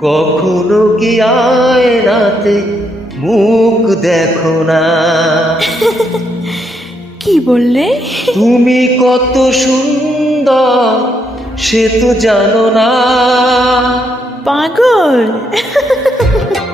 কখনো কি আয়নাতে মুখ দেখো না? কি বললে? তুমি কত সুন্দর সে তো জানো না। পাগল।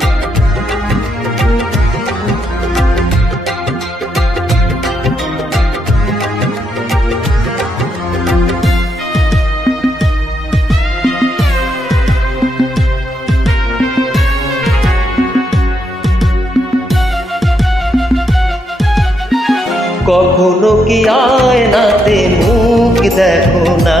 কখনো কি আয়নাতে মুখ দেখো না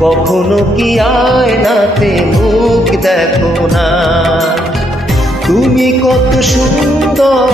কখনো কি আয়নাতে মুখ দেখো না তুমি কত সুন্দর,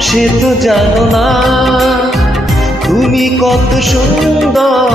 সে তো জানো না। তুমি কত সুন্দর,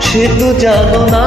সে তো জানো না।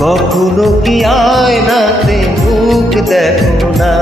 কখনো কি আয়নাতে মুখ দেখো না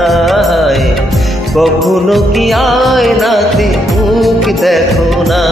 কখনো কি আয়নাতে মুখ দেখো না?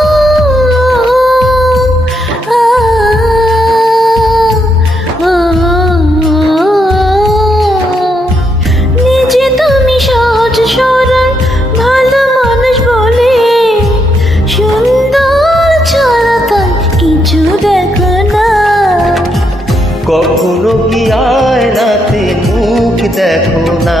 দেখো না।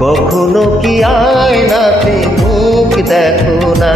কখনো কি আয়নাতে মুখ দেখো না?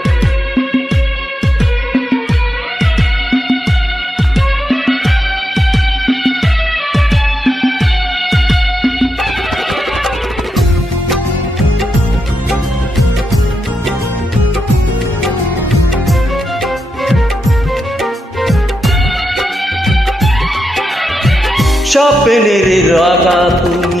স্বপ্নের রাগা তুমি,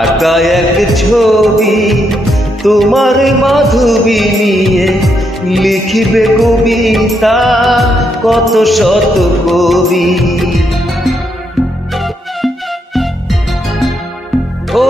আঁকা এক ছবি তোমার মাধবী নিয়ে লিখিবে কবিতা কত শত কবি। ও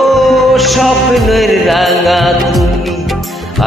স্বপ্নের রাঙা তুমি,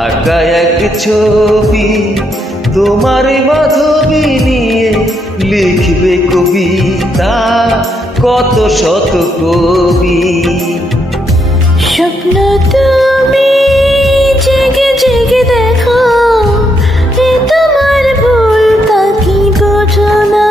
আঁকা এক ছবি তোমার মাধবী নিয়ে লিখবে কবিতা কত শত কবি। স্বপ্ন তুমি জেগে জেগে দেখো এ তোমার ভুল তা কি বোঝো না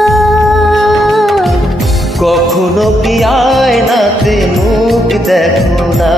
কখনো কি আয়নাতে মুখ দেখো না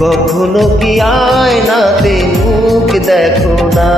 কখনো কি আয়নাতে মুখ দেখো না?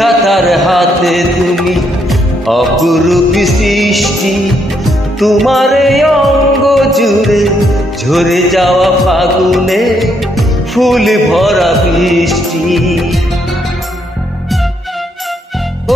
বিধাতার হাতে তুমি অপরূপ সৃষ্টি। তোমার অঙ্গ জুড়ে ঝরে যাওয়া ফাগুনে ফুল ভরা বৃষ্টি।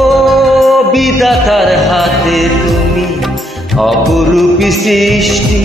ও বিধাতার হাতে তুমি অপরূপ সৃষ্টি।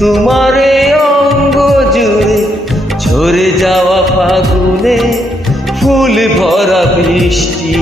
তোমার অঙ্গ জুড়ে ঝরে যাওয়া ফাগুনে ফুল ভরা বৃষ্টি।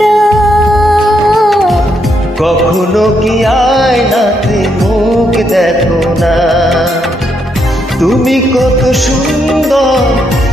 না। কখনো কি আয়নাতে মুখ দেখো না? তুমি কত সুন্দর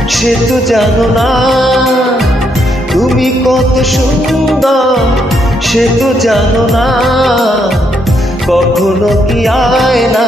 সে তো জানো না। তুমি কত সুন্দর সে তো জানো না। কখনো কি আয় না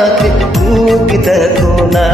মুখ দেখো না?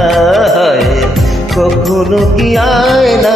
কখনো কি আয় না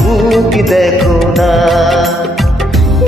মুখ দেখো না?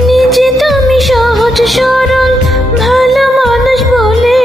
নিজে তো আমি সহজ সরল ভালো মানুষ বলে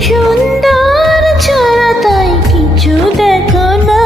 সুন্দর ছাড়া তাই কিছু দেখো না।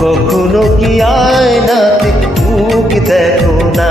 কখনো কি আয় না দেখো না?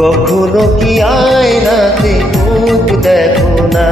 কখনো কি আয়নাতে মুখ দেখো না?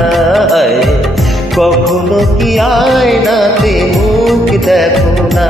কখনো কি আয়নাতে মুখ দেখো না?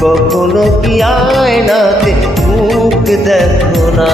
কখনো কি আয়নাতে মুখ দেখো না?